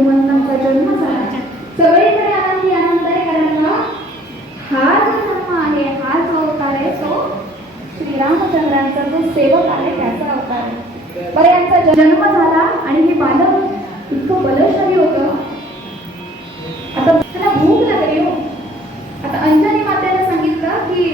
शुक्ल हनुमंतांचा जन्म झाला सगळीकडे आनंदी आनंद आहे कारण का हा जो जन्म आहे हा जो अवतार आहे तो श्रीरामचंद्रांचा जो सेवक आहे त्याचा अवतार आहे बरं यांचा जन्म झाला आणि हे बालक इतकं बलशाली होतं आता त्याला भूक लागली हो आता अंजनी मात्याला सांगितलं की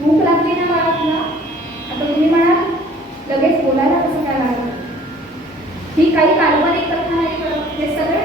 भूक लागली ना बाळाला आता तुम्ही म्हणाल लगेच बोलायला कसं काय लागलं? ही काही काल्पनिक कथा नाही करत हे सगळे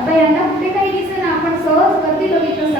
आता यांना कुठे काही दिसेना आपण सहज कधी बघितलं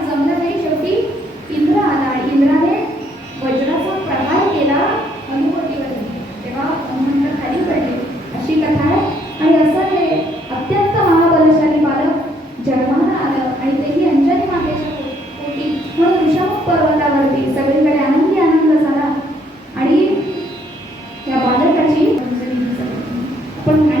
por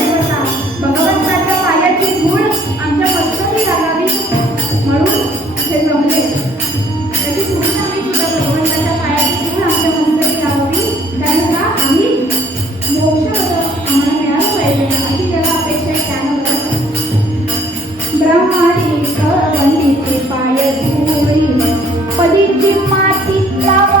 you Di mati kawan